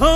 हो,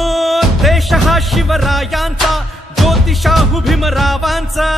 देश हा शिवरायांचा ज्योतिषाहू भीमरावांचा.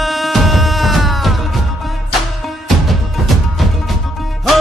हो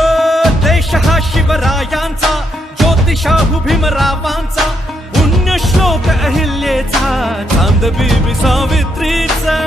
देश हा शिवरायांचा ज्योतिषाहू भीमरावांचा पुण्यश्लोक अहिल्येचा चांदबी सावित्रीचा.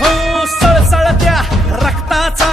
हो सळसळत्या रक्ताचा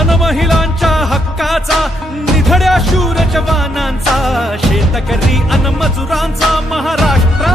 अन महिलांच्या हक्काचा निधड्या शूर जवानांचा शेतकरी अन मजुरांचा महाराष्ट्र.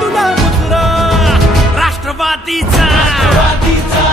तुला मजुरा राष्ट्रवादीचा. राष्ट्रवादीचा.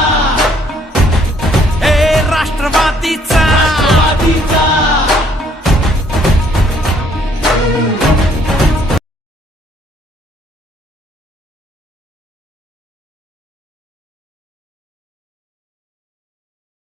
ए राष्ट्रवादीचा.